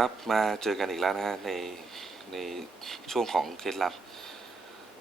ครับมาเจอกันอีกแล้วนะฮะในในช่วงของเคล็ดลับ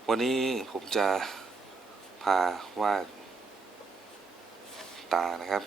วันนี้ผมจะพาวาดตานะครับ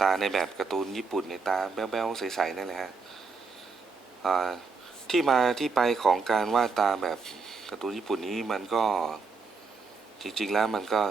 ตาในแบบการ์ตูนญี่ปุ่นในตาแบ๊วๆใสๆนั่นแหละฮะที่มาที่ไปของการวาดตาแบบการ์ตูนญี่ปุ่นนี้มันก็จริงๆแล้วมันก็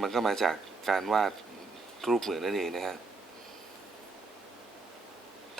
มันก็มาจากการวาดรูปเหมือนนั่นเองนะฮะ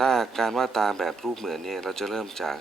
ถ้าการวาดตาแบบรูปเหมือนเนี่ยเราจะเริ่มจาก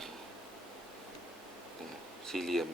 สี่เหลี่ยม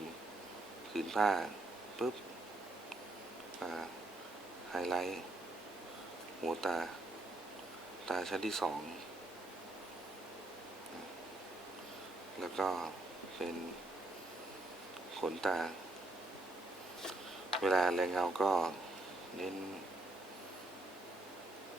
ผืนผ้าปุ๊บมาไฮไลท์หัวตา ตาชั้นที่สองแล้วก็เป็นขนตา เวลาแรงเงาก็เน้น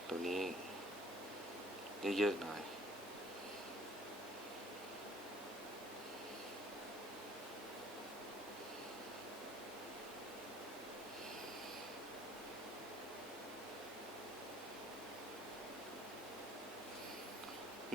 ตัวนี้ เยอะๆหน่อย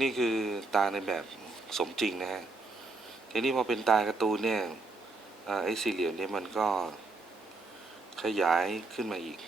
นี่คือตาในแบบสมจริงนะฮะทีนี้พอเป็นตาการ์ตูนเนี่ยไอ้สี่เหลี่ยมเนี่ยมันก็ขยายขึ้นมาอีก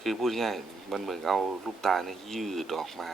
คือพูดง่ายๆมันเหมือนเอารูปตาเนี่ยยืดออกมา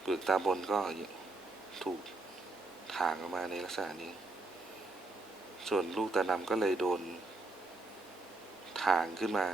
เปลือกตาบนก็ถูกถ่างออกมาในลักษณะนี้ ส่วนลูกตาดำก็เลยโดน ทางขึ้นมา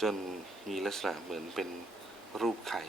จนมีลักษณะเหมือนเป็นรูปไข่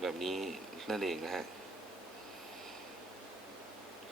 แบบนี้นั่นเองนะฮะ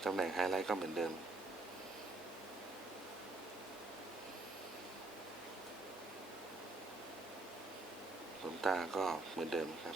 ตำแหน่งไฮไลท์ก็เหมือนเดิมขนตาก็เหมือนเดิมครับ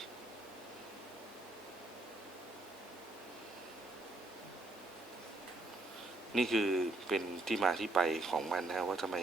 นี่คือเป็นที่มาที่ไปของมันนะครับว่าทำไม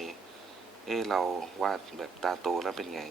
เอ๊ะเราวาดแบบตาโตแล้วเป็นไง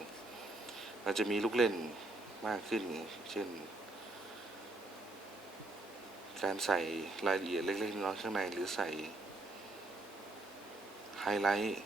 เราจะมีลูกเล่นมากขึ้น เช่น การใส่รายละเอียดเล็กๆน้อยๆข้างในหรือใส่ไฮไลท์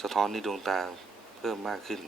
สะท้อนในดวงตาเพิ่มมากขึ้น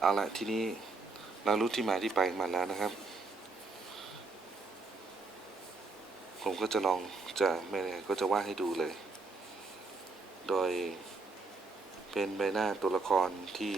เอาละทีนี้เรารู้ที่มาที่ไปของมันแล้วนะครับ ผมก็จะลองจะไม่แน่ก็จะวาดให้ดูเลย โดยเป็นใบหน้าตัวละครที่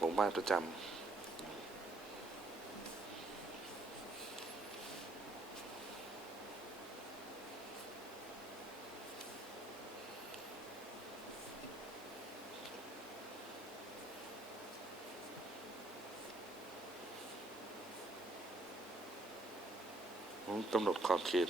ผมวาดประจำ ผมกำหนดขอบเขต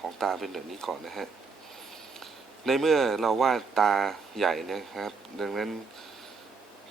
ของตาเป็นแบบนี้ก่อนนะฮะ ในเมื่อเราวาดตาใหญ่เนะครับ ดังนั้น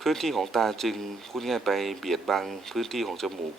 พื้นที่ของตาจึงพูดง่ายไปเบียดบังพื้นที่ของจมูก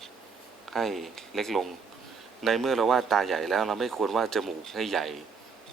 ให้เล็กลง ในเมื่อเราวาดตาใหญ่แล้วเราไม่ควรวาดจมูกให้ใหญ่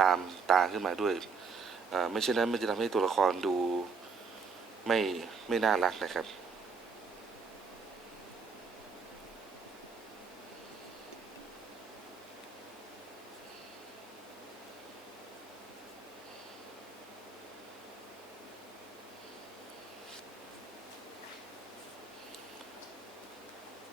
ตามตาขึ้นมาด้วย ไม่เช่นนั้นมันจะทำให้ตัวละครดูไม่ไม่น่ารักนะครับ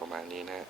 ประมาณนี้นะ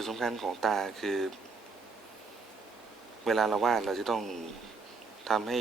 จุดสำคัญของตาคือ เวลาเราวาดเราจะต้องทำให้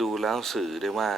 ดูแล้วสื่อได้ว่า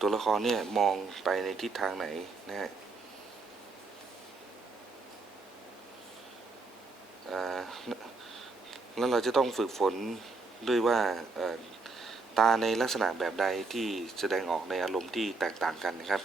ตัวละครเนี่ยมองไปในทิศทางไหนนะฮะแล้วเราจะต้องฝึกฝนด้วยว่าตาในลักษณะแบบใดที่แสดงออกในอารมณ์ที่แตกต่างกันนะครับ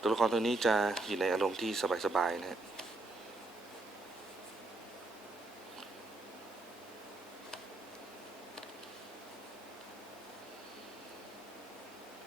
ตัวละครตัวนี้จะอยู่ในอารมณ์ที่สบายๆนะฮะ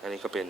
อันนี้ก็เป็น